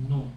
No.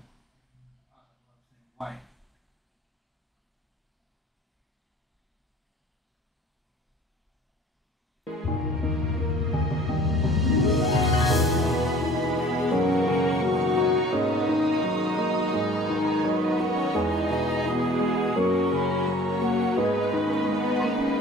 Why?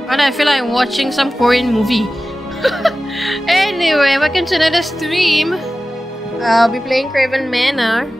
And I feel like I'm watching some Korean movie. anyway, welcome to another stream. I'll be playing Kraven Manor.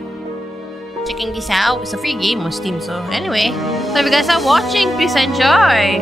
Checking this out. It's a free game on Steam, so anyway. So if you guys are watching, please enjoy.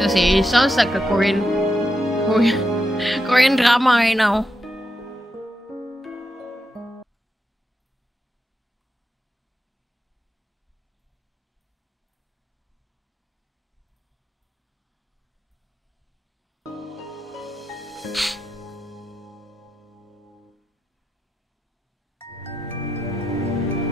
So see, it sounds like a Korean Korean Korean drama right now.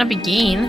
Gonna begin.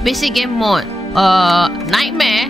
Basic game mode. Uh, nightmare.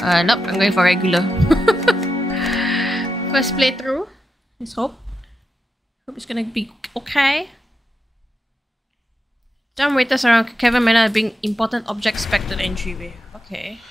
Uh, nope, I'm going for regular. First playthrough. Let's hope. Hope it's gonna be okay. Dumb waiters around Kraven Manor bring important objects back to the entryway. Okay.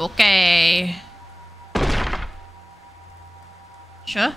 Spooky. Sure.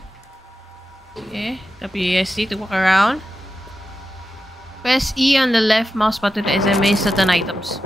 Okay, WASD to walk around. Press E on the left mouse button to examine certain items.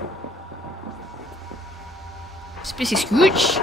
This is huge.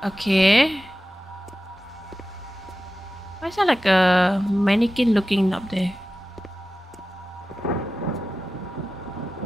Okay. Why is there like a mannequin looking up there?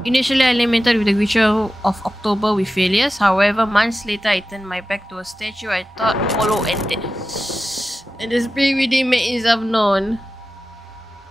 Initially, I lamented with the ritual of October with failures. However, months later, I turned my back to a statue I thought hollow ended. And the spirit within made itself known.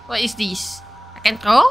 What is this? I can throw?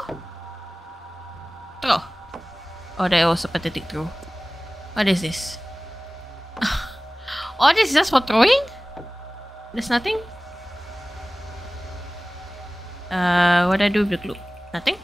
Throw. Oh, that was a pathetic throw. What is this? oh, this is just for throwing? There's nothing? Uh, what do I do with the glue? Nothing?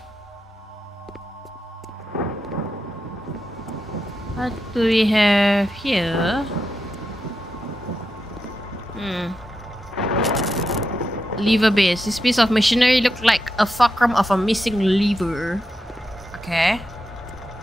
What do we have here? Hmm. Lever base. This piece of machinery looked like a fulcrum of a missing lever. Okay.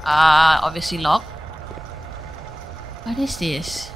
Uh, obviously locked. What is this?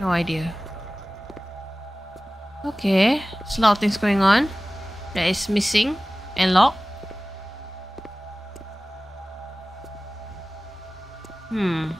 No idea. Okay. There's a lot of things going on. That is missing and locked. Hmm.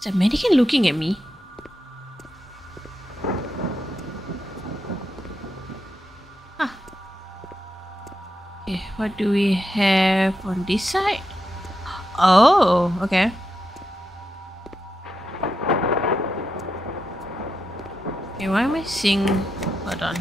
Is a mannequin looking at me? Huh. Okay, what do we have on this side? Oh, okay. Okay, why am I seeing... Hold on.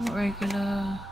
Not Regular...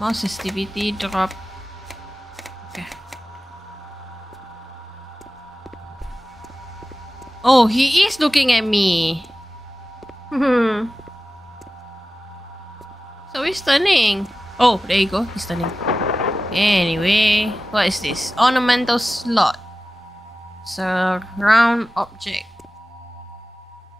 Mouse sensitivity drop. Okay. Oh, he is looking at me. Hmm. so he's turning. Oh, there you go. He's turning. Anyway, what is this? Ornamental slot. It's a round object.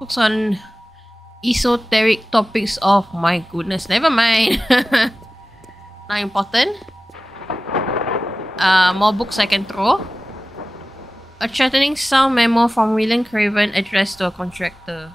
Looks on esoteric topics of my goodness. Never mind. Not important. Uh, more books I can throw. A threatening sound memo from William Kraven addressed to a contractor.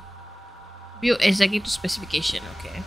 Build executive specification, okay.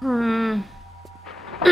Hmm.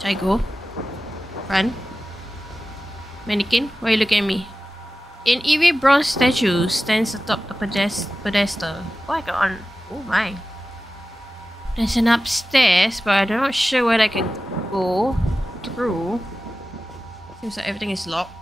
Should I go? Run. Mannequin, why you looking at me? An eerie bronze statue stands atop the pedest pedestal. Oh, I got on. Oh my. There's an upstairs, but I'm not sure where I can go through. Seems like everything is locked.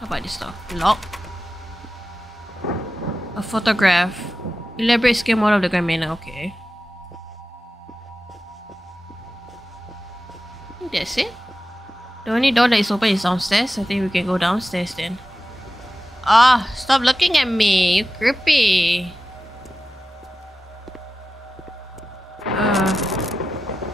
How about this stuff? Lock. A photograph. Elaborate scale model of the Grand Manor. Okay. That's it. The only door that is open is downstairs. I think we can go downstairs then. Ah, stop looking at me. You creepy. Uh,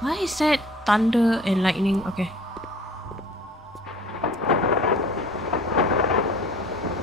why is that thunder and lightning? Okay.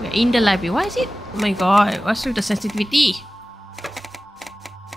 We're in the library. Why is it? Oh my god. What's with the sensitivity?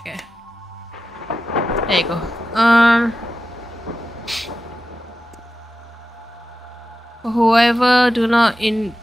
Okay. There you go. Um. Whoever do not in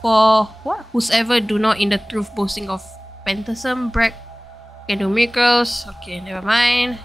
for what? Whosoever do not in the truth boasting of phantasm break can do miracles. Okay, never mind.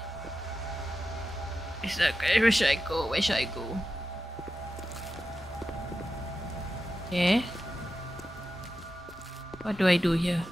Is that where should I go? Where should I go? Okay. What do I do here?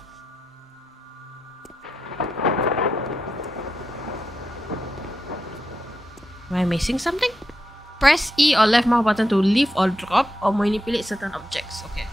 Am I missing something? Press E or left mouse button to lift or drop or manipulate certain objects. Okay.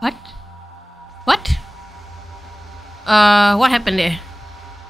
What? What? Uh, what happened there?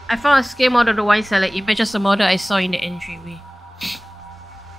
I found a scale model of the wine cellar. It matches the model I saw in the entryway.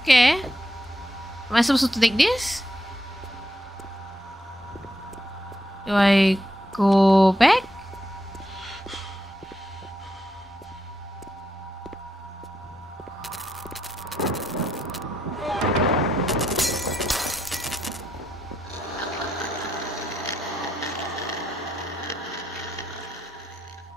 Okay. Am I supposed to take this? Do I go back?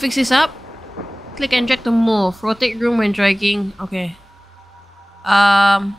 Fix this up. Click and drag to move. Rotate room when dragging. Okay. Um.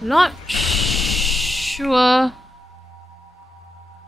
Not sure.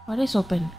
What is open?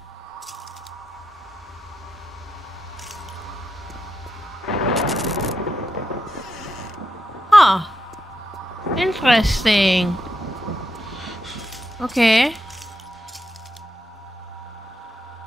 Huh. Interesting. Okay.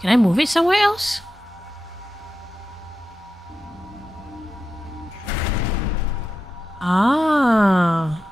Can I move it somewhere else? Ah.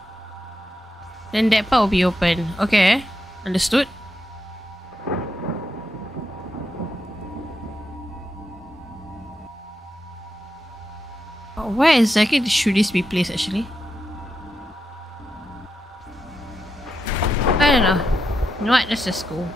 Then that part will be open. Okay. Understood. But where exactly should this be placed actually? I don't know. You know what? Let's just go.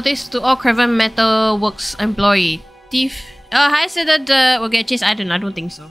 Notice to all Kraven Metal Works employee. Thief. Oh, hi, said that uh, will get chased. I don't. I don't think so.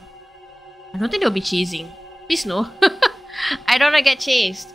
I don't think they'll be chasing. Please no. I don't want to get chased.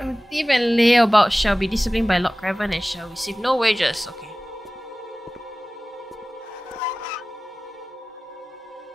Um, Thief and layabout shall be disciplined by Lord Kraven and shall receive no wages. Okay.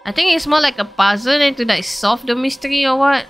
I think it's more like a puzzle than to like solve the mystery or what.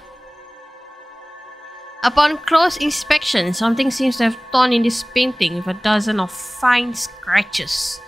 Upon close inspection, something seems to have torn in this painting with a dozen of fine scratches.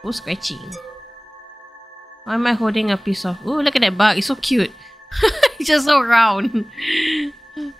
Who's scratching? Why am I holding a piece of... Oh, look at that bug. It's so cute. it's just so round.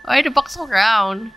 Why the bug so round?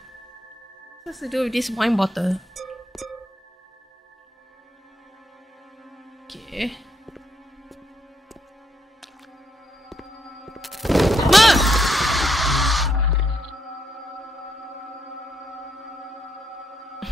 What What's to do with this wine bottle? Okay.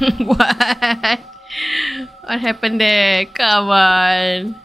what? What happened there? Come on.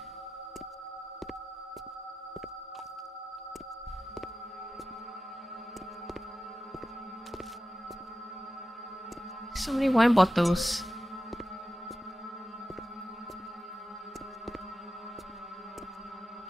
So many wine bottles.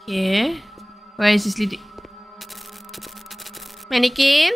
Okay. Where is this leading? Mannequin?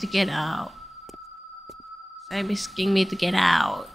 To get out. Stop asking me to get out.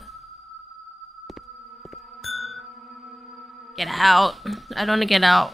Get out. I don't want to get out.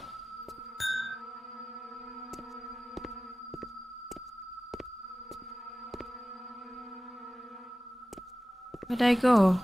Where'd I go?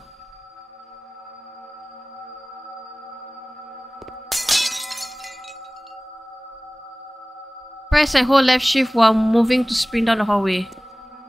Press and hold left shift while moving to sprint down the hallway.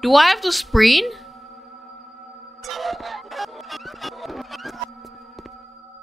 Do I have to sprint?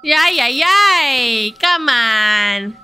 Yay, yay, yay! Come on!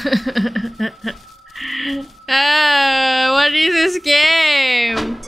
uh, what is this game?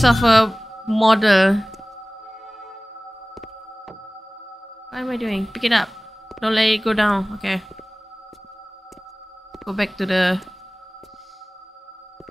Of a model. What am I doing? Pick it up. Don't let it go down. Okay. Go back to the...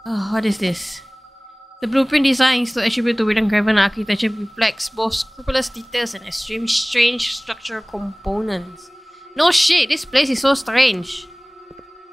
Oh, what is this? The blueprint design is to attribute to William Kraven architecture reflects both scrupulous details and extreme strange structural components. No shit, this place is so strange.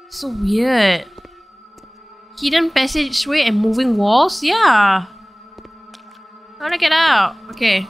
So weird. Hidden passageway and moving walls? Yeah. I wanna get out. Okay.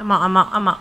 I'm out, I'm out, I'm out.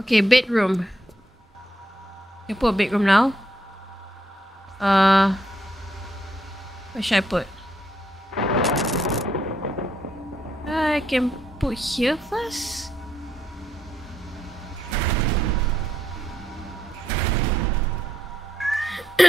Okay, bedroom. Can I put a bedroom now? Uh, where should I put? I can put here first.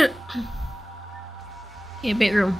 okay, bedroom.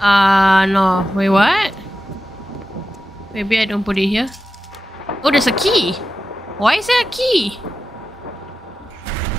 Uh, no. Wait, what? Maybe I don't put it here. Oh, there's a key. Why is there a key?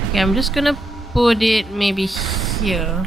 Okay, I'm just gonna put it maybe here.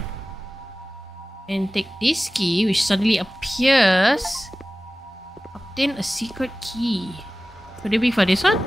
And take this key, which suddenly appears. Obtain a secret key. Could it be for this one?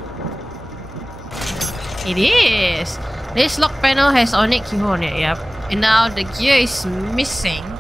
It is! This lock panel has ornate keyhole on it, yep. And now the gear is missing.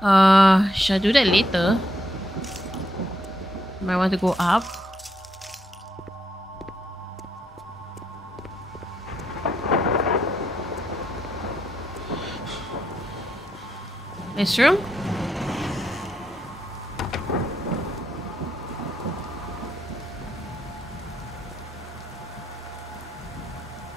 Uh, should I do that later? Might want to go up. This room?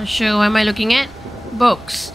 Not sure what am I looking at? Books.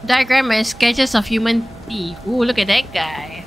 Diagram and sketches of human teeth. Ooh, look at that guy.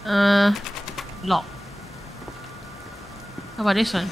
Uh, lock. How about this one?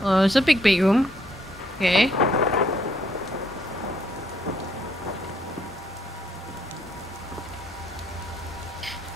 Oh, it's a big bedroom. Okay.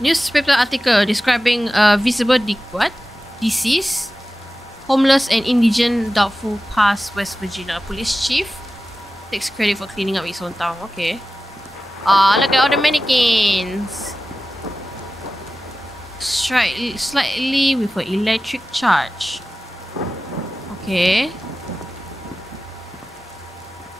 Newspaper article describing a visible di what? Disease Homeless and indigent doubtful past West Virginia police chief takes credit for cleaning up his own town. Okay. Ah, look at all the mannequins. Slightly, slightly with an electric charge. Okay.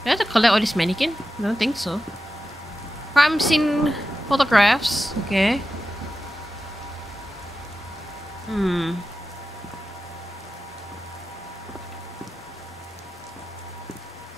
Do I have to collect all these mannequin? I don't think so. Crime scene photographs. Okay. Hmm.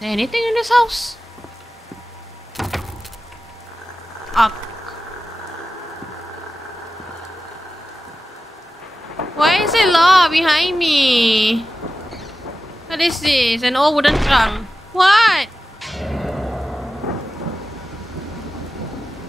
Anything in this house? Up. Why is it locked behind me? What is this? An old wooden trunk. What?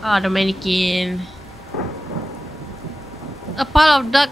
Oh, the mannequin. A pile of dark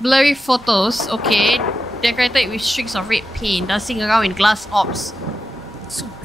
blurry photos. Okay. Decorated with streaks of red paint dancing around in glass orbs.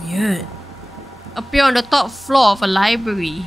Weird. Appear on the top floor of a library.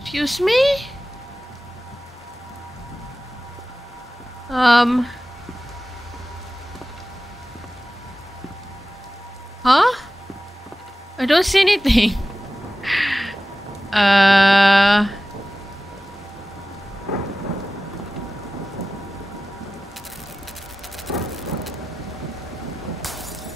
Excuse me? Um... Huh? I don't see anything. uh...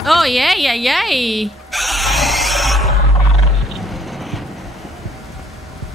Oh yeah, yeah, yeah.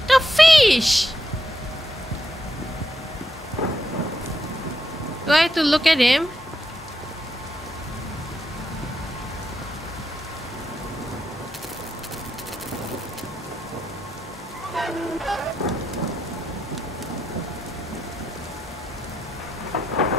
The fish. Do I have to look at him?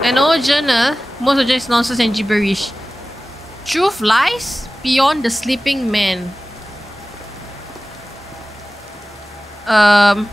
An old journal, most of is nonsense and gibberish. Truth lies beyond the sleeping man. Um.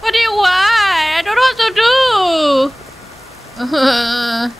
What do you want? I don't know what to do. uh.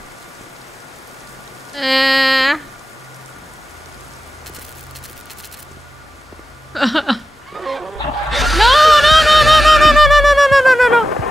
No, no, no, no, no, no, no, no, no, no, no, no, no.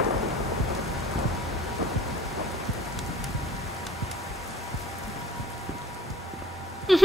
What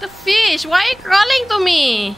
the fish? Why are you crawling to me?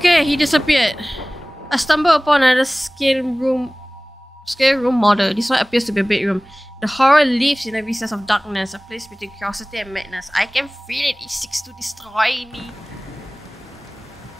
okay, he disappeared. I stumbled upon another scale room scale room model. This one appears to be a bedroom. The horror lives in a recess of darkness, a place between curiosity and madness. I can feel it. It seeks to destroy me.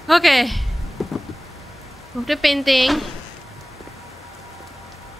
Okay. Move the painting.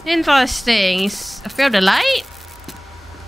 Interesting. Is afraid of the light?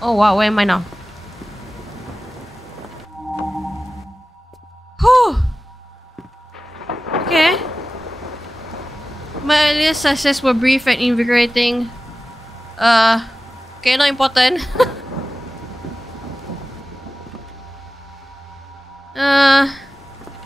Oh wow, where am I now? Whew. Okay. My earlier success were brief and invigorating. Uh, okay, not important. uh,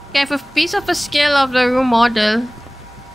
okay, I have a piece of a scale of the room model.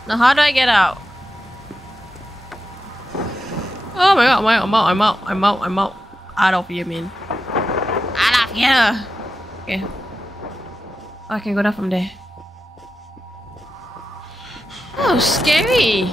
Now, how do I get out? Oh my god, I'm out, I'm out, I'm out, I'm out. Out of here, man. Out of here! Okay. Oh, I can go down from there. Oh, scary.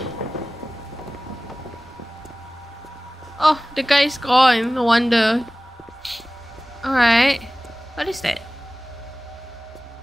Oh, the guy's gone. No wonder. Alright. What is that?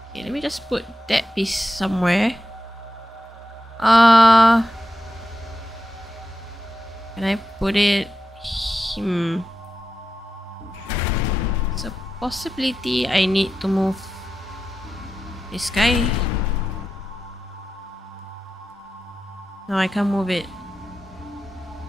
Okay, let me just put that piece somewhere. Uh... Can I put it... Hmm... It's a possibility I need to move this guy. No, I can't move it.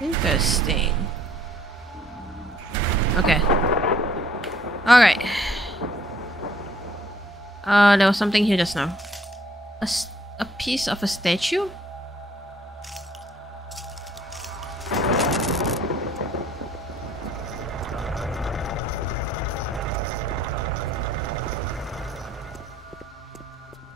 Interesting. Okay. Alright. Uh, there was something here just now. a piece of a statue?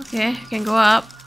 Okay, can go up.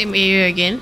Same area again.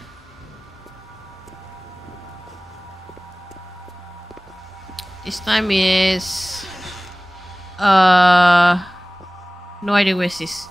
This time is uh no idea where this.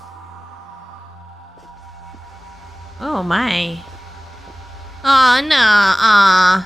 Oh my. Oh no, uh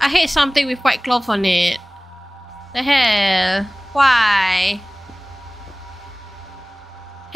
I hate something with white cloth on it. The hell? Why?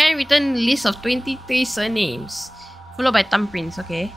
Handwritten list of 23 surnames. Followed by thumbprints, okay.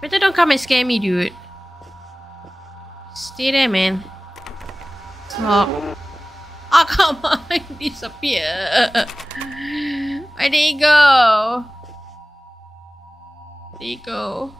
Better don't come and scare me, dude. Stay there, man. Stop. Oh, come on. Disappear. Where did he go? Did he go?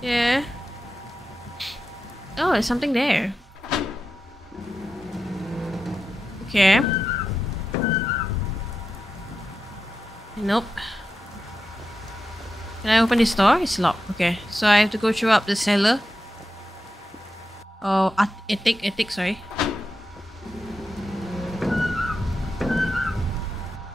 Yeah. Oh, there's something there. Okay. Nope. Can I open this door? It's locked. Okay, so I have to go through up the cellar. Oh, at- attic, attic, sorry.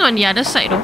Something on the other side though.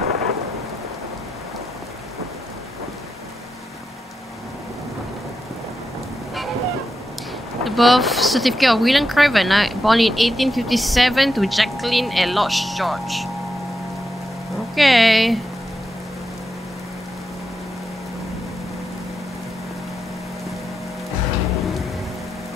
The birth certificate of William Kraven, born in 1857 to Jacqueline and Lodge George. Okay.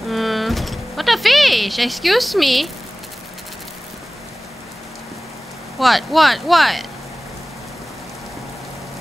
Hmm. What a fish? Excuse me. What? What? What?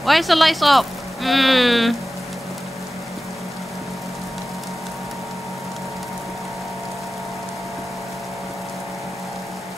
Why is the lights off? Hmm.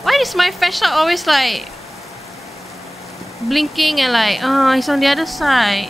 Why is my flashlight always like blinking and like oh it's on the other side?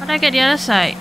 How do I get the other side?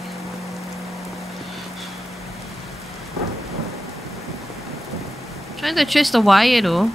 Trying to trace the wire though.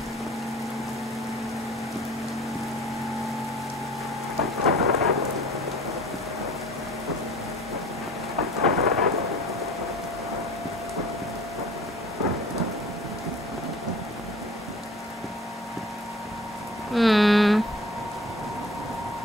Hmm.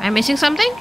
Am I missing something?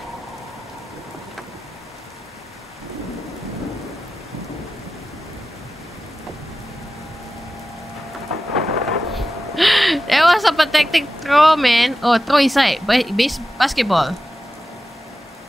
That was a protecting throw, man. Oh, throw inside. Ba- base basketball.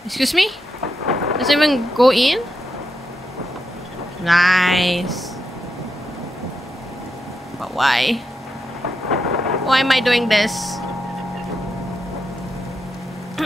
Excuse me? Does it even go in? Nice. But why? Why am I doing this?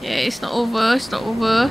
yeah, it's not over. It's not over.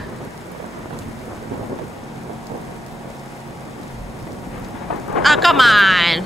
Ah, come on.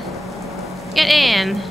Get in.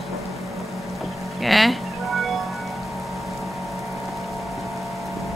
Okay.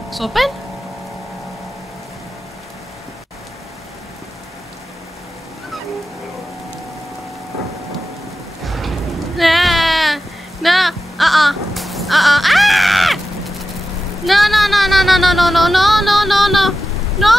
It's open? Nah. Nah. Uh-uh. Uh-uh. Ah! No, no, no, no, no, no, no, no, no, no, no, no.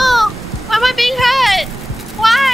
Why am I being hurt? Why?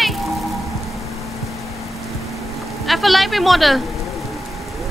I model.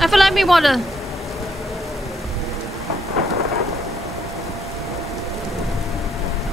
I feel like me model.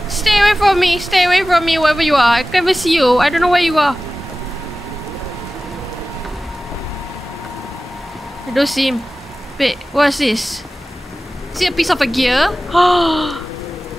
Stay away from me. Stay away from me, wherever you are. I can't even see you. I don't know where you are. I don't see him. Wait, what's this? Is it a piece of a gear?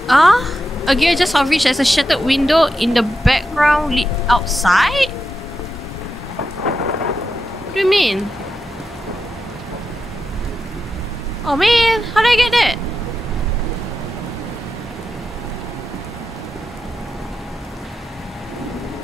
Ah? A gear just of which there's a shattered window in the background lit outside? What do you mean? Oh man, how did I get that?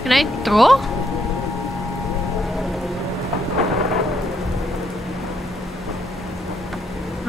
Can I throw?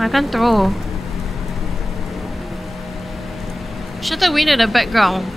I can't throw. Shutter window in the background.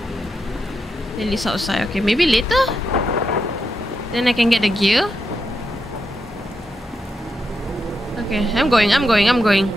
Then it's outside. Okay, maybe later? Then I can get the gear. Okay, I'm going, I'm going, I'm going.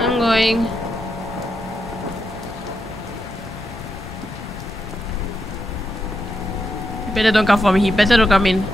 I'm going. He better don't come for me. He better don't come in.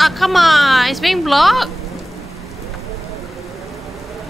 Ah, come on. It's being blocked.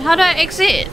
How do I exit?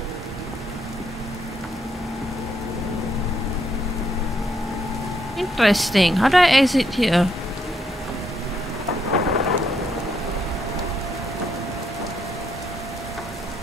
Interesting. How do I exit here?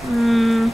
Hmm.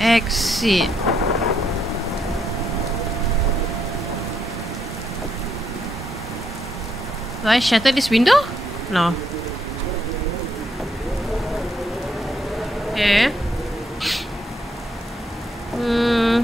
Exit. Do I shatter this window? No. Okay. Hmm.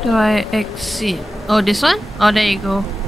Do I exit? Oh, this one? Oh, there you go.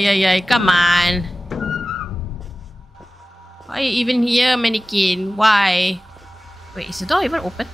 Yeah, yeah. Come on. Why you even here, mannequin? Why? Wait, is the door even open?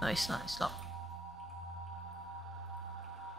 No, it's not. It's locked.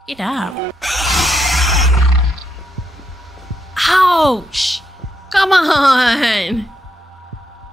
Get up. Ouch! Come on!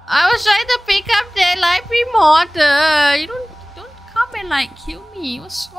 I was trying to pick up the library motor. You don't don't come and like kill me. What's wrong?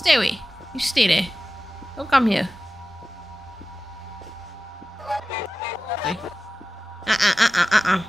Stay away. You stay there. Don't come here. Okay. Uh uh uh uh uh uh.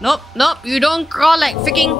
Nope, nope. You don't crawl like freaking.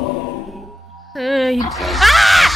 Uh, you... Ah!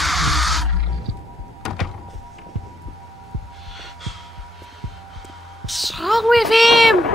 What's wrong with him?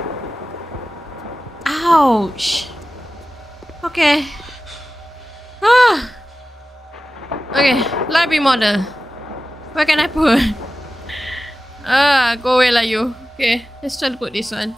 Ouch. Okay. Model. Where can I put? Ah, go away lah you. Okay, let's try to put this one.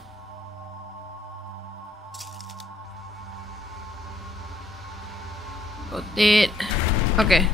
Rotate. Okay.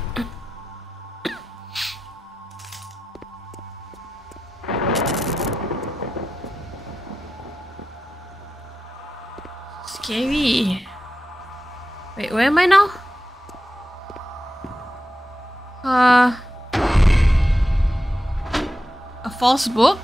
False book.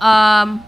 Um.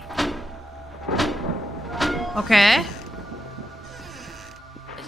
Okay.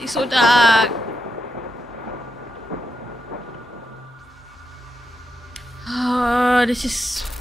It's so dark. Uh, this is.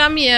Come here.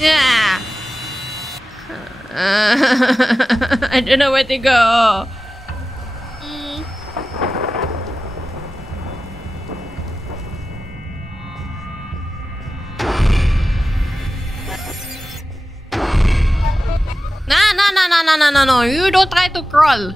Yeah. I don't know where to go. Nah, no. You don't try to crawl.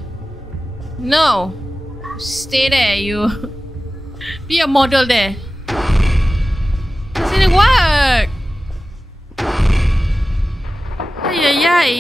No. Stay there, you. Be a model there. Doesn't it work? Ay, ay, ay.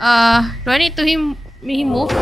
Uh, do I need to him, him move?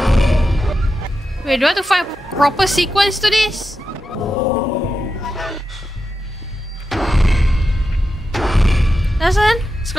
Wait, do I have to find proper sequence to this? Doesn't? It's?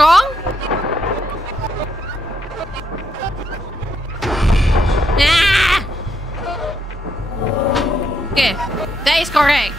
That is correct.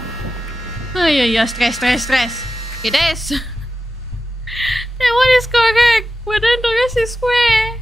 Oh yeah, yeah, stress, stress, stress. That is... that one is correct, but then the rest is square.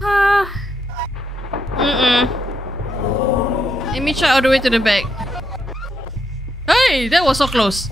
Ah. Mm-mm. Let me try all the way to the back. Hey, that was so close.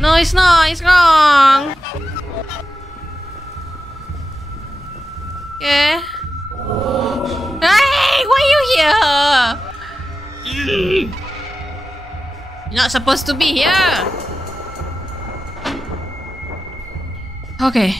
No, it's not. It's wrong. Yeah. Hey, why are you here? You're not supposed to be here. Okay.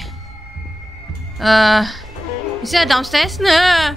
Uh, is there downstairs? No.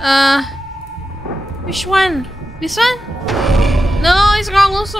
Uh, which one? This one? No, it's wrong also.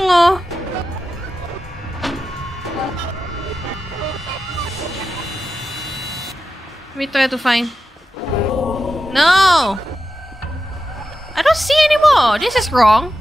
Let me try to find. No! I don't see anymore! This is wrong!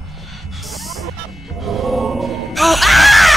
Oh, ah!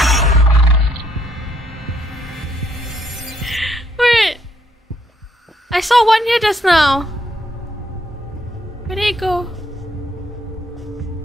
Wait! I saw one here just now. Where did it go?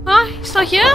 Huh? It's not here?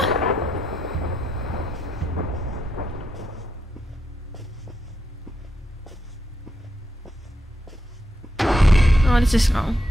Oh, this is wrong.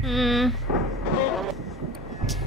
Hmm.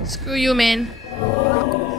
Screw you, man.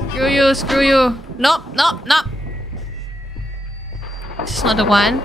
Screw you, screw you. Nope, nope, nope. This is not the one.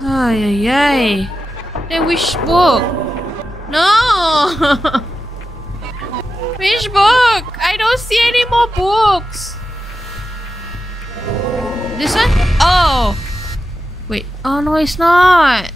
Ay, ay, ay. Then which book? No! which book? I don't see any more books. This one? Oh! Wait. Oh, no, it's not.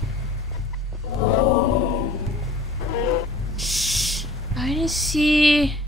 See.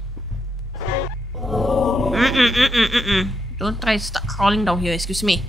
Mm-mm, mm-mm, mm-mm. Don't try to start crawling down here, excuse me.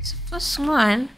It's the first one.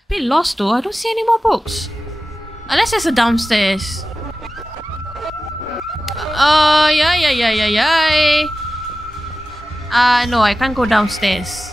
A bit lost though, I don't see any more books. Unless there's a downstairs. Uh, yeah, yeah, yeah, yeah, yeah. Uh, no, I can't go downstairs.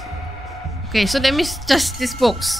Okay, so that means just these books.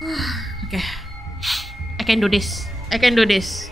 okay. I can do this. I can do this.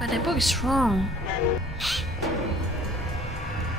But that book is wrong.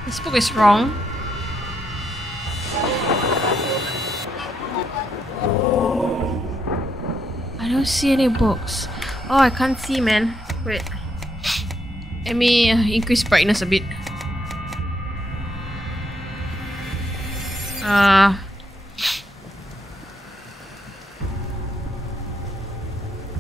This book is wrong. I don't see any books. Oh, I can't see, man. Wait. Let me increase brightness a bit. Uh,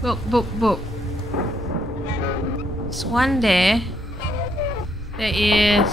book, book, book. There's one there. There is.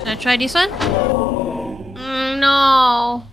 Should I try this one? Mm, no.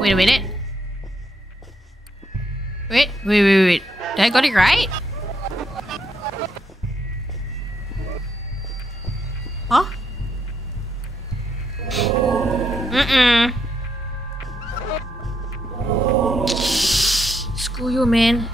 Wait a minute. Wait, wait, wait, wait. Did I got it right? Mm-mm. Screw you, man.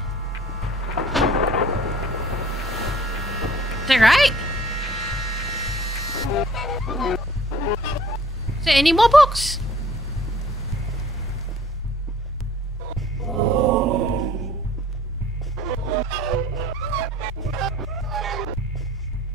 Is that right? Is there any more books?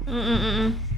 Mm-mm-mm.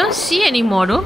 Don't see any though.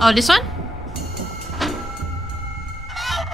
Oh, this one?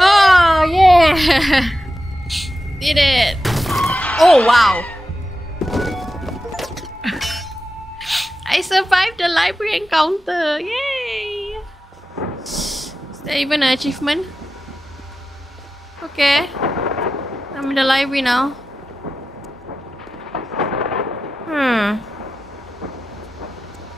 Oh, yeah! Did it! Oh, wow! I survived the library encounter! Yay! Is there even an achievement? Okay. I'm in the library now. Hmm.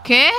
Okay.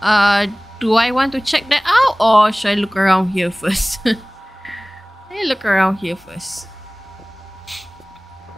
Uh, do I want to check that out or should I look around here first? Let me look around here first.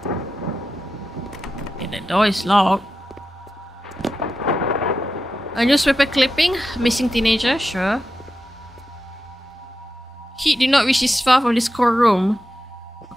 Okay, the door is locked. A newspaper clipping, missing teenager, sure. He did not reach this far from this core room.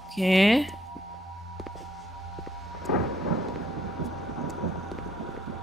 Okay. I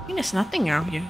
think there's nothing around here.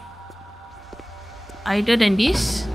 Either than this.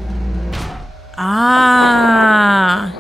Ah.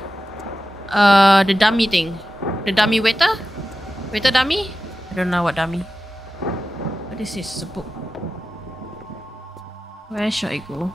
Uh, the dummy thing. The dummy waiter? Waiter dummy? I don't know what dummy. What is this? It's a book. Where should I go?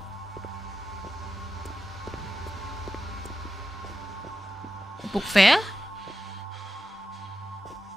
Book fair?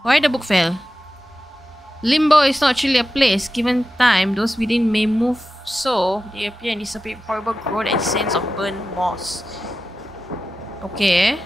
Why the book fair? Limbo is not actually a place. Given time, those within may move so they appear and disappear with horrible growth and sense of burnt moss. Okay.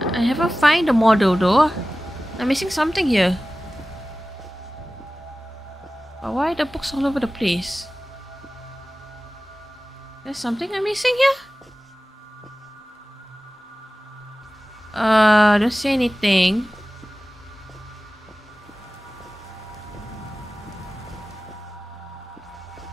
I haven't find the model though. I'm missing something here. But why the books all over the place? There's something I'm missing here? Uh, don't see anything.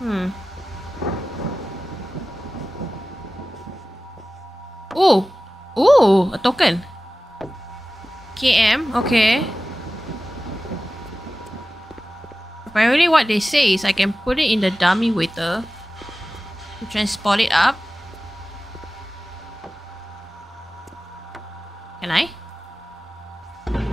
Hmm. Oh! Oh! A token! KM, okay. Apparently what they say is I can put it in the dummy waiter to transport it up. Can I?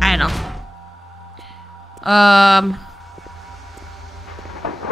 I don't know. Um,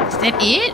is that it?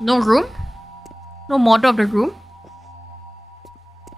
No room? No model of the room?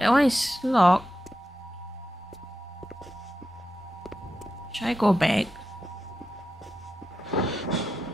That one is locked. Should I go back?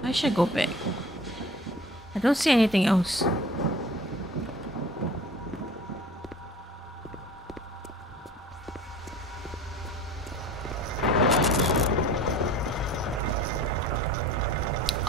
I should go back. I don't see anything else.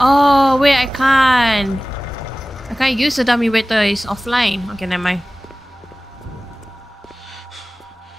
Oh, wait, I can't. I can't use the dummy waiter, it's offline. Okay, never mind.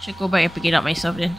Should go back and pick it up myself then.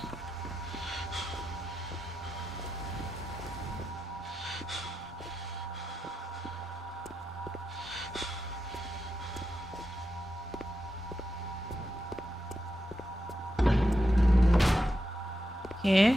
Okay.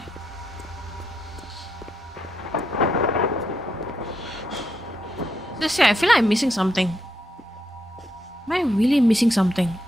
Just say, I feel like I'm missing something. Am I really missing something?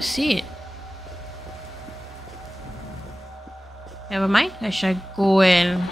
See it. Never mind. I shall go and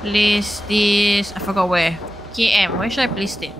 place this. I forgot where. KM. Where should I place it?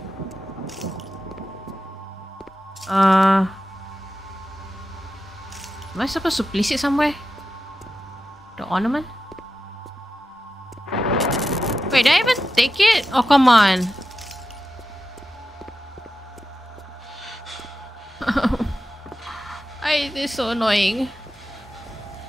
Uh, am I supposed to place it somewhere? The ornament? Wait, did I even take it? Oh, come on. This is so annoying.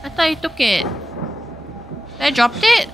I thought I took it. I dropped it?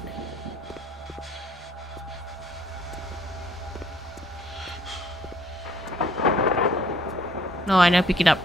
No, I never pick it up.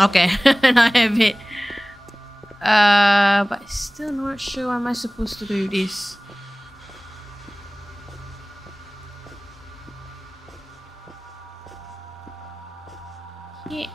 Okay, now I have it. Uh, but still not sure am I supposed to do this.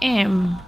am.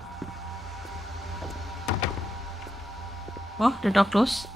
Oh, the door closed.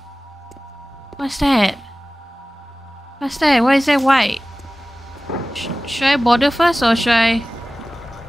What's that? What's that? Why is that white? Sh should I bother first or should I...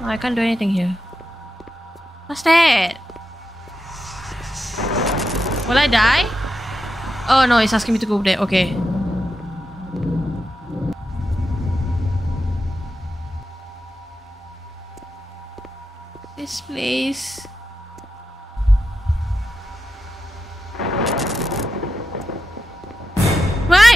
Oh, I can't do anything here. What's that? Will I die? Oh no, it's asking me to go there. Okay. This place.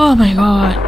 Oh my god.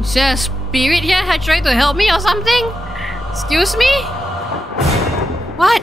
Is there a spirit here had tried to help me or something? Excuse me? What?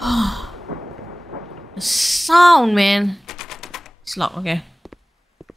Oh. The sound, man. It's locked, okay.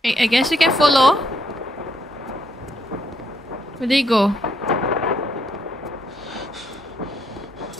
I, I guess you can follow. Where did he go?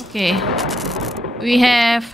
Okay. We have...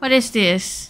What is this?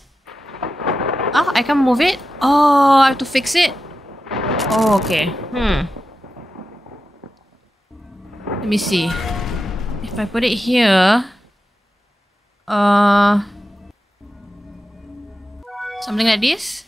Oh, I can move it? Oh, I have to fix it? Oh, okay. Hmm. Let me see. If I put it here... Uh... Something like this?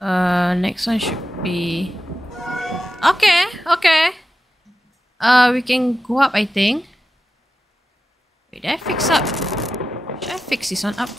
Uh, next one should be... Okay, okay. Uh, we can go up, I think. Wait, did I fix up? Should I fix this one up?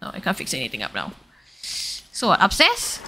No, I can't fix anything up now. So what, upstairs?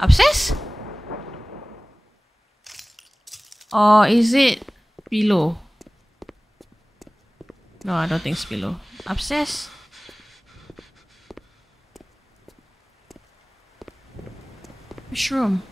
Upstairs? Or is it below? No, I don't think it's below. Upstairs? Which room?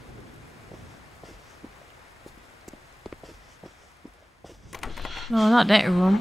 No, not that room.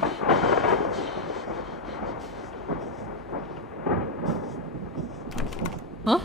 Huh?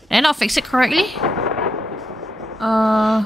Did I not fix it correctly? Uh...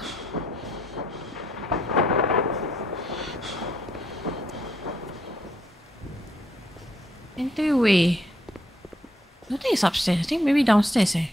Entryway. I don't think it's upstairs. I think maybe downstairs eh.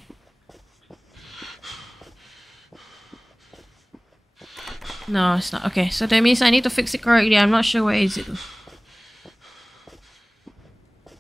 No, it's not. Okay, so that means I need to fix it correctly. I'm not sure where is it.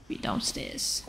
Be downstairs.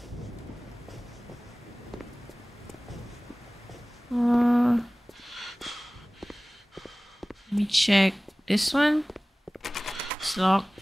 Uh, let me check this one. It's locked.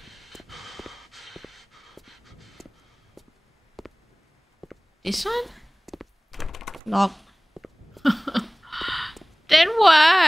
This one? Locked. then what?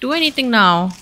Do anything now.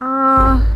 Uh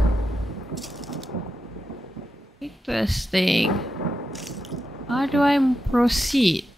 interesting. How do I proceed?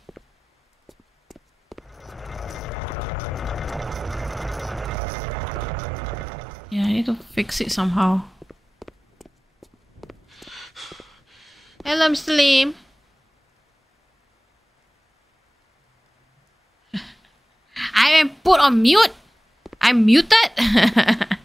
Yeah, I need to fix it somehow. Hello, Mr. Lim. I am put on mute. I'm muted.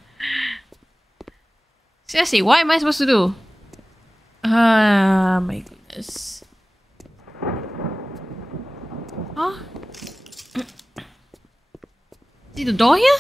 Seriously, what am I supposed to do? Ah, my goodness. Huh? See the door here?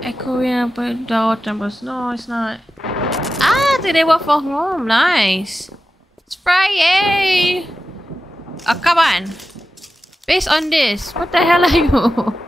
Echoing up a door temples. No, it's not. Ah, today work from home. Nice. It's Friday. Oh, come on. Based on this, what the hell are you?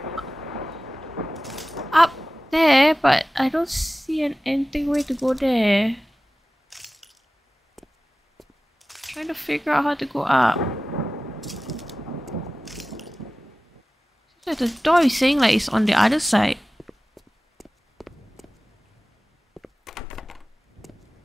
Up there, but I don't see an anything way to go there. Trying to figure out how to go up. Like the door is saying like it's on the other side.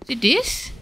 Is it this?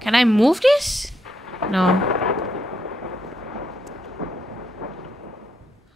Can I move this? No.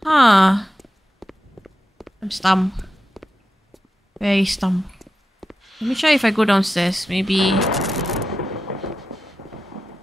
Huh. I'm stumped. Very stumped. Let me try if I go downstairs. Maybe...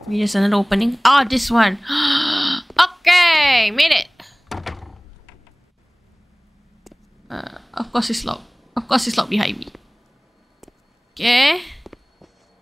Maybe there's another opening. Ah, oh, this one. okay, made it. Uh, of course it's locked. Of course it's locked behind me. Okay.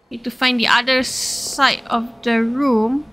Need to find the other side of the room.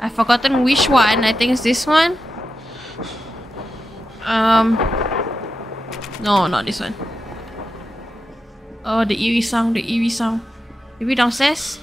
I've forgotten which one. I think it's this one. Um, no, not this one. Oh, the eerie sound, the eerie sound. Maybe downstairs?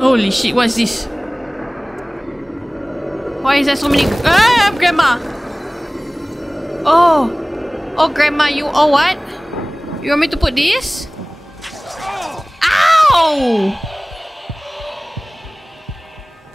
Holy shit, what is this? Why is there so many- Ah, Grandma! Oh! Oh, Grandma, you- Oh, what? You want me to put this?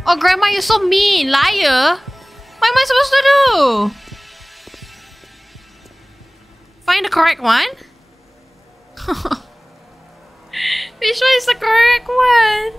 Oh, Grandma, you're so mean. Liar. What am I supposed to do? Find the correct one? Which one is the correct one?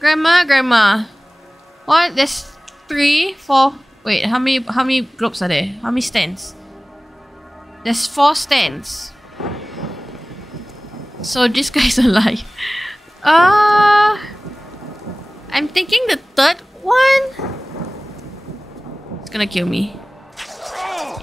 Grandma, Grandma. What? There's three, four. Wait, how many how many globes are there? How many stands? There's four stands. So this guy's alive. Uh, I'm thinking the third one. It's gonna kill me.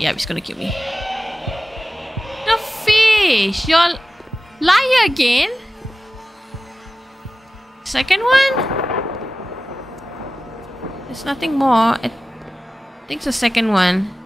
Yeah, it's gonna kill me. The fish! You're liar again? Second one? There's nothing more. I think it's the second one.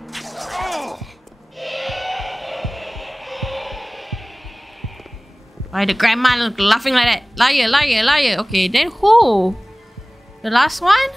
Why the grandma laughing like that? Liar, liar, liar. Okay, then who? The last one?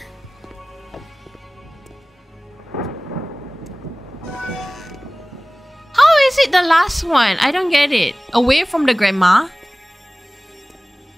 How is it the last one? I don't get it. Away from the grandma?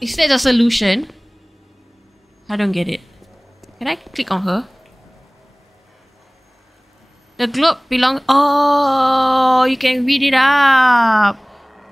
Is that the solution? I don't get it. Can I click on her? The globe belongs. Oh, you can read it up.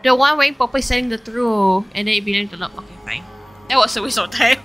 The one wearing purple is telling the truth, and then it belongs to the. Okay, fine. That was a waste of time.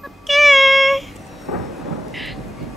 okay.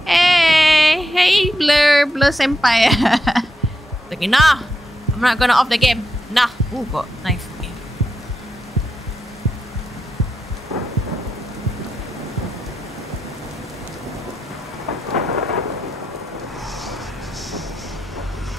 Hey, hey, blur, blur senpai. okay, nah. I'm not gonna off the game. Nah. Ooh, got knife. Okay.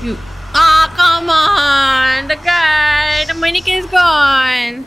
You. Ah, come on! The guy! The mannequin is gone!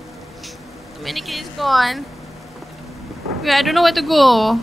The mannequin is gone. Wait, I don't know where to go.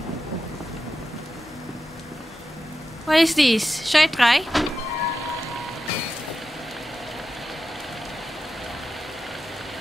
What is this? Should I try?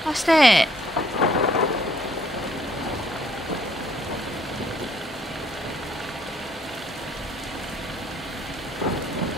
What's that?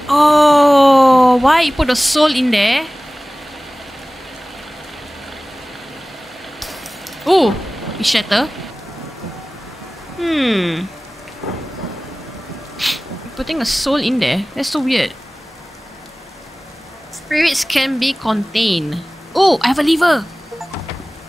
Oh, why you put the soul in there? Oh, it shatter. Hmm. Putting a soul in there. That's so weird. Spirits can be contained. Oh, I have a lever.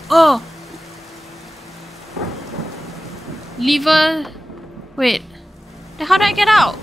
Oh. Lever. Wait. Then how do I get out?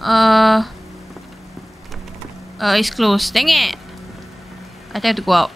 Uh. Uh, it's closed. Dang it. I have to go out.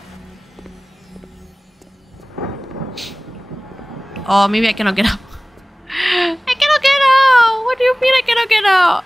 Oh, maybe I cannot get out. I cannot get out! What do you mean I cannot get out?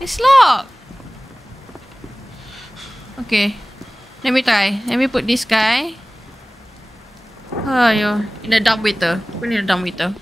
It's locked! Okay. Let me try. Let me put this guy. Oh, yo. In the dumb waiter. Put in the dumb waiter.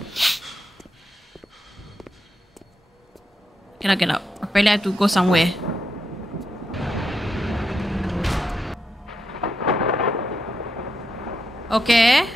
Cannot get out. Apparently I have to go somewhere. Okay.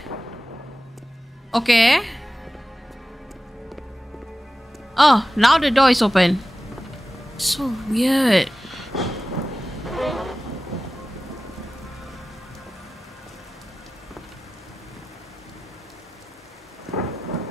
Okay. Oh, now the door is open. So weird.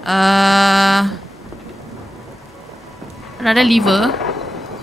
Uh, another lever.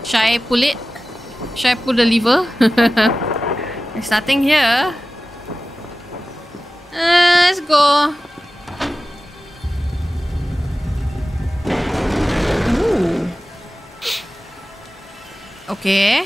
Should I pull it? Should I pull the lever? There's nothing here. Let's go. Ooh. Okay.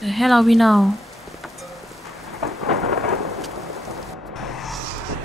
The hell are we now?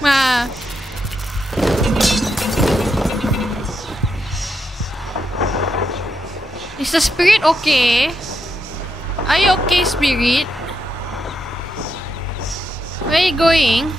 Ah. Is the spirit okay? Are you okay, spirit? Going?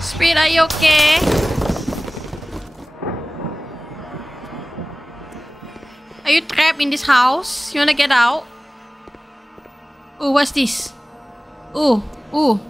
Spirit, are you okay? Are you trapped in this house? You wanna get out? Oh, what's this? Oh, oh.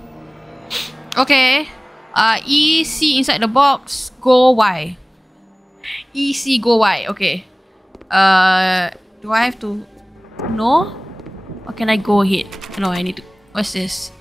Okay. Uh, E, C inside the box. Go Y. E, C, go Y. Okay. Uh, do I have to... No? Or can I go ahead? No, I need to... What's this?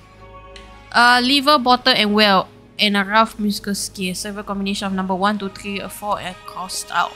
Uh, lever, bottle, and well. And a rough musical scale. Several combination of number 1, 2, 3, or 4, and cost out.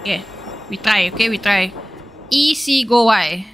Okay. We try, okay? We try. E, C, go Y.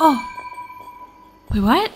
Oh. Wait, what?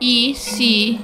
E, C...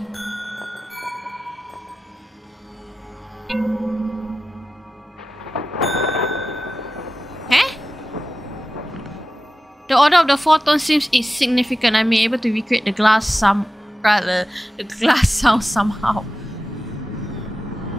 The order of the four seems insignificant. I may able to recreate the glass some rather the glass sound somehow.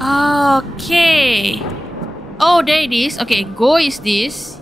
Okay. Oh, there it is. Okay, go is this.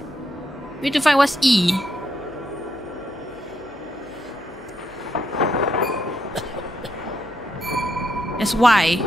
We need to find what's E. That's Y.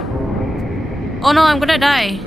Oh no, I'm gonna die.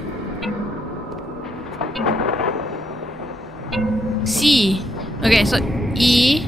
C. Okay, so E.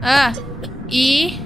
Ah. E.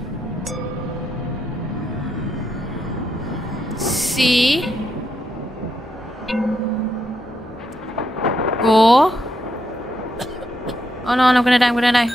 C. Go. Oh no, I'm gonna die, I'm gonna die.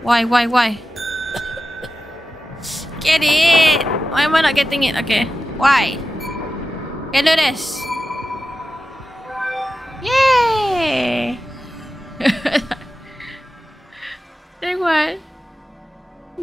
Why, why, why? Get it! Why am I not getting it? Okay. Why? Can do this.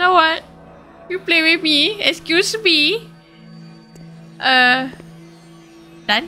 Now what? You play with me? Excuse me? Uh... Done?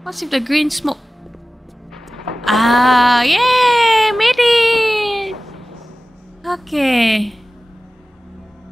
What's with the green smoke? Ah, yay! Made it! Okay.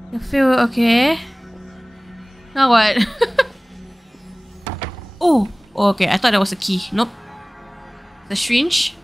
You feel okay? Now what? oh! oh! Okay, I thought that was a key. Nope. The syringe.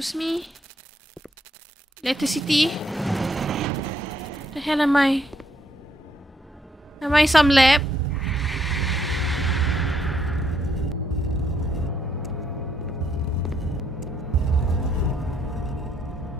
Excuse me? Electricity? The hell am I? Am I some lab?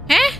Eh?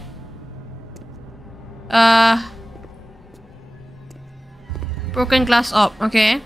Uh Broken glass up, okay.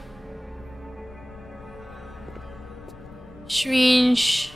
Syringe.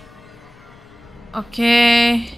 Okay.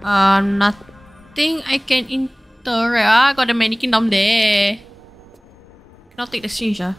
Uh, nothing I can interact. Ah, got the mannequin down there. Cannot take the syringe, ah.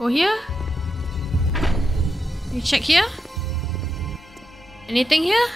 Go here. You check here. Anything here?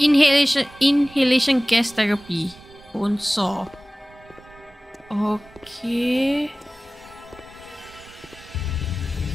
Inhalation inhalation gas therapy. Bone saw. Okay.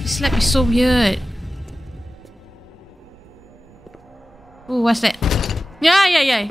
This lab is so weird. Oh, what's that? Yeah, yeah, yeah.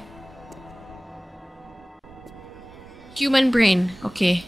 Human brain. Okay.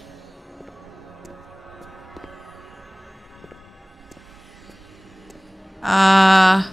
Uh,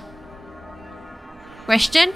question?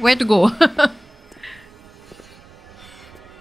Where to go?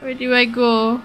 Where do I go?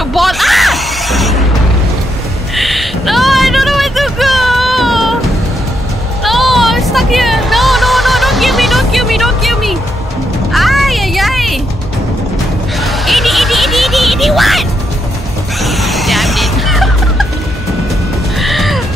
Oh, you ball. Ah! No, I don't know where to go. No, I'm stuck here. No, no, no, don't kill me, don't kill me, don't kill me. Ay, ay, ay. Idi, idi, idi, idi, idi, what? I'm dead.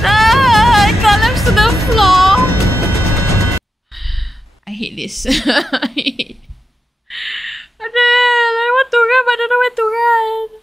ah, I collapsed to the floor. I hate this. I I want to run, but I don't know where to run.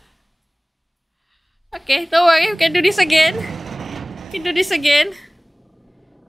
Okay, don't worry, we can do this again. We can do this again.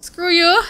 Screw you.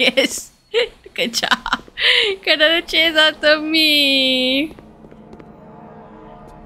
Yes. Good job. Got another chase after me.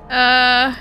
Uh,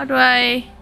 how do I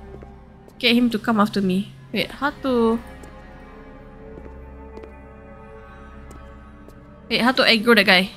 get him to come after me? Wait, how to? Wait, how to aggro that guy?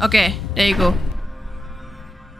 Okay, there you go.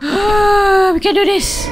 Ah, we can do this.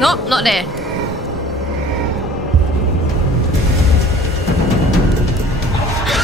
nope, not there.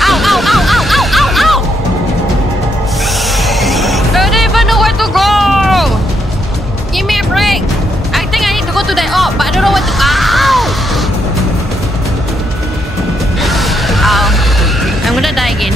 Ow, ow, ow, ow, ow, ow, ow! I don't even know where to go! Give me a break! I think I need to go to that op, but I don't know where to- Ow! I'm gonna die again.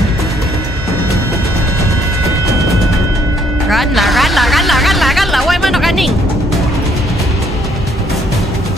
Run la, run la, run la, run la, run la. Why am I not running?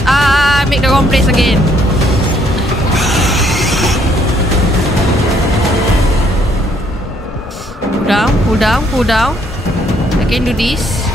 Ah, uh, make the wrong place again. Cool down, cool down, cool down. I can do this.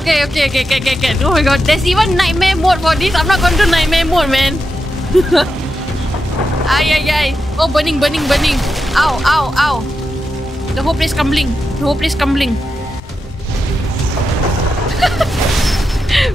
Okay, okay, okay, okay, okay, okay. Oh my god, there's even nightmare mode for this. I'm not gonna do nightmare mode, man. ay, ay, ay. Oh, burning, burning, burning. Ow, ow, ow. The whole place crumbling. The whole place crumbling.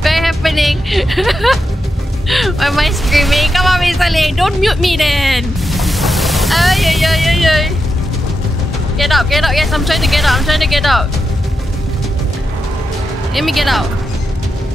Very happening. Why am I screaming? Come on, Mr. Lee. Don't mute me then. Ay, ay, ay, ay, ay. Get out, get out. Yes, I'm trying to get out. I'm trying to get out. Let me get out.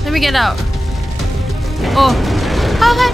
Let me get out. Oh. How oh,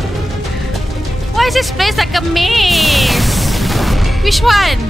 Why is this place like a maze? Which one?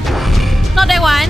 Not that one.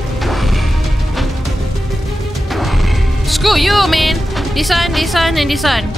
Screw you, man. This one, this one, and this one.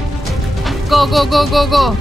Go, go, go, go, go.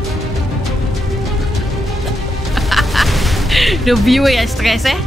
the viewer yang stress eh.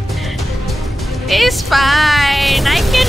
It's fine. I can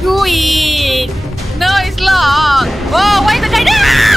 do it. No, it's locked. Oh, why the guy there?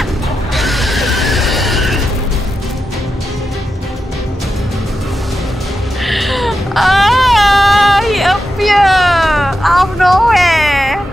Ah, he appeared out of nowhere.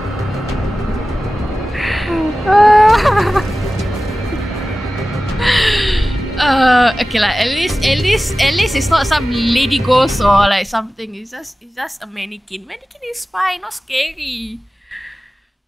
uh, okay lah. At least, at least, at least it's not some lady ghost or like something. It's just, it's just a mannequin. Mannequin is fine, not scary.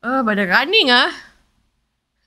Uh, but the running ah.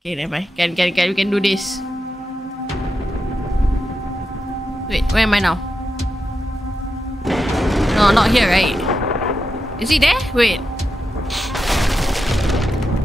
okay, never mind. Can, can, can, we can do this. Wait, where am I now? No, not here, right? Is he there? Wait.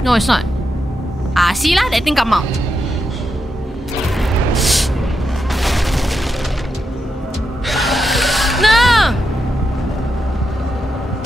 No, it's not. Ah, see lah, that thing come out.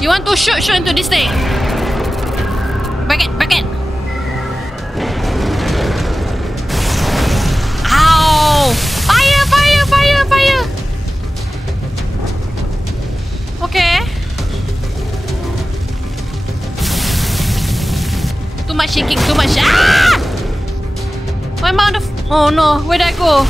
You want to shoot, shoot into this thing. Back it, back it. Ow! Fire, fire, fire, fire! Okay. Too much shaking, too much. Ah! Why am I on the... oh no, where did I go?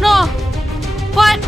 No. What?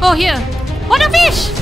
Oh, here. What a fish!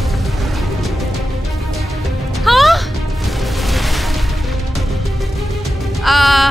Uh...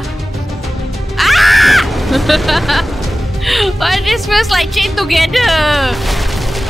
Ah! Why this feels like chained together?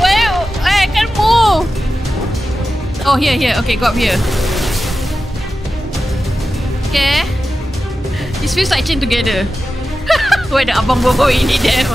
Where? I can't move. Oh, here, here. Okay, go up here. Okay. This feels like chain together. Where the abang bobo ini them?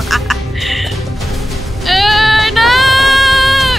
uh, no!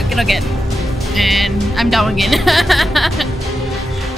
Cannot get. And I'm down again.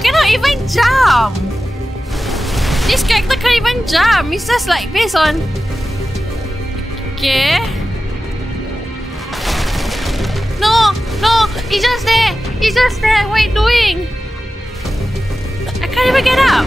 Cannot even jump. This character can't even jump. It's just like based on. Okay. No, no, he's just there. He's just there. What are you doing? I can't even get up.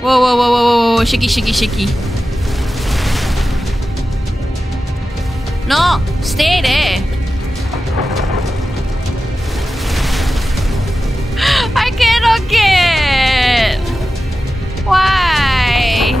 Whoa, whoa, whoa, whoa, whoa, whoa, shaky, shaky, shaky. No, stay there. I cannot get. Why?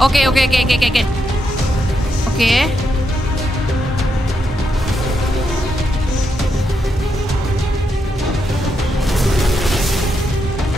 Okay, okay, okay, okay, okay, okay.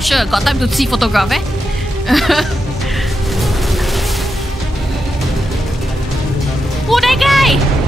Sure, got time to see photograph eh? Who that guy?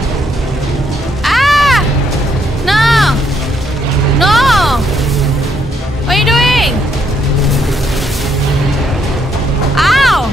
No! What are you doing? Ow!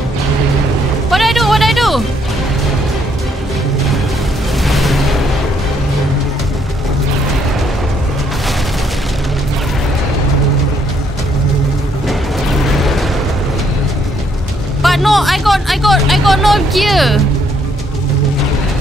What do I do? What do I do? But no, I got, I got, I got no gear.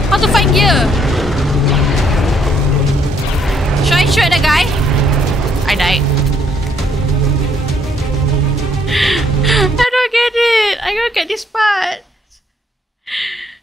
How to find gear? Should I shoot the guy? I. I don't get it. I don't get this part.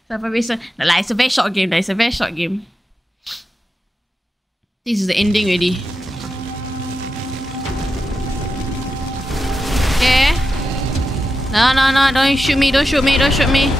Sampai besok. No lah, it's a very short game. It's a very short game. This is the ending already. Okay. No, no, no. Don't shoot me. Don't shoot me. Don't shoot me.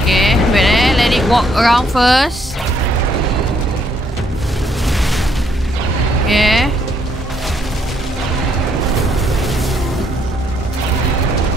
Okay. Wait eh. Let it walk around first. Okay.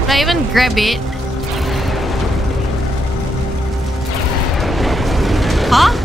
Can I even grab it? Huh?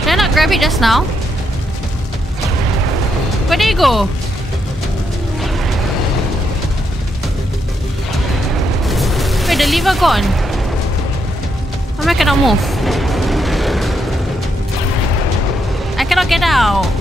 Did I not grab it just now? Where did it go? Wait, the lever gone. Why am I cannot move? I cannot get out.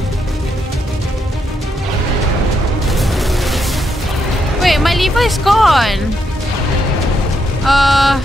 Wait, my lever is gone. Uh...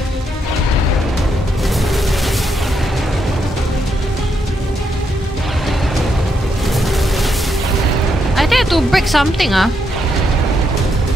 I think I have to break something ah.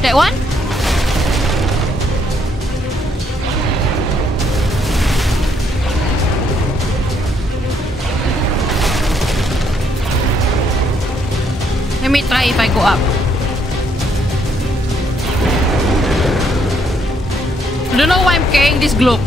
That one? Let me try if I go up. I don't know why I'm carrying this globe.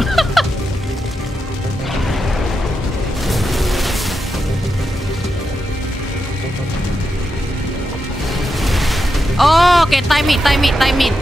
oh, okay. Time it, time it, time it.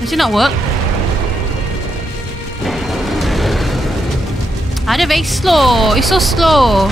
Does it not work? Ah, they're very slow. It's so slow.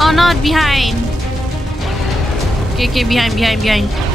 Oh, not behind. Okay, okay, behind, behind, behind.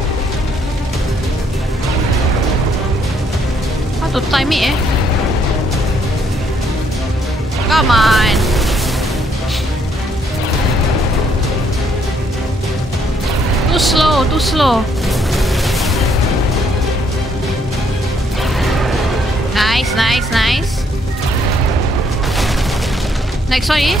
Next one is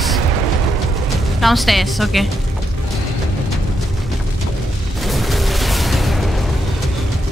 downstairs. Okay.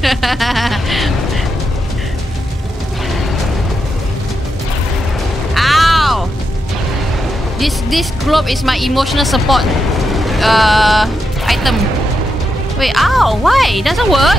Ow! This this globe is my emotional support uh item. Wait, ow, why? Doesn't work?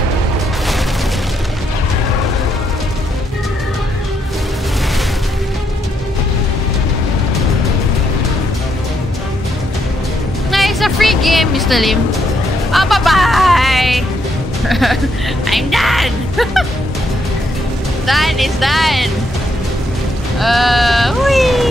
Game, Oh, bye-bye! I'm done! done, it's done! Uh, whee!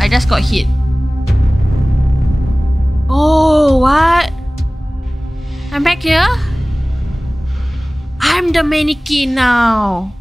I just got hit. Oh, what? I'm back here? I'm the mannequin now.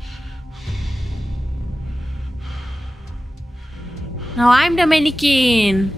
Now I'm the mannequin.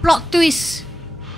Plot twist.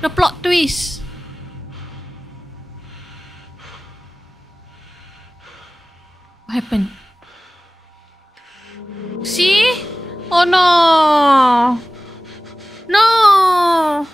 The plot twist. What happened? See? Oh no! No!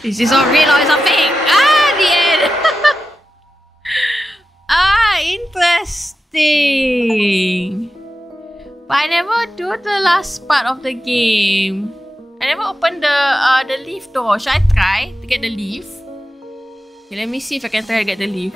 Is this all real or is it fake? Ah, the end! ah, interesting. But I never do the last part of the game. I never open the uh, the leaf door. Should I try to get the leaf? Okay, let me see if I can try to get the leaf.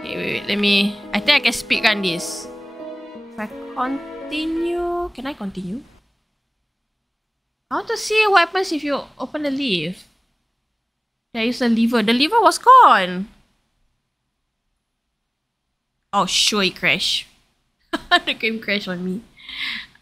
Okay, wait, wait, let me... I think I can speak on this. If I continue. Can I continue? I want to see what happens if you open the lift. There is a lever. The lever was gone. Oh, sure it crashed. the game crashed on me.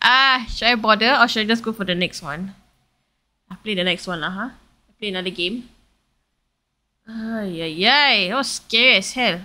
Ah, should I bother or should I just go for the next one? I play the next one lah, huh? I play another game. Ay, ay, ay. That was scary as hell.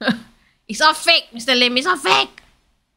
it's all fake, Mr. Lim. It's all fake.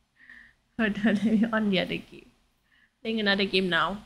Hold on, let me on the other game. Playing another game now.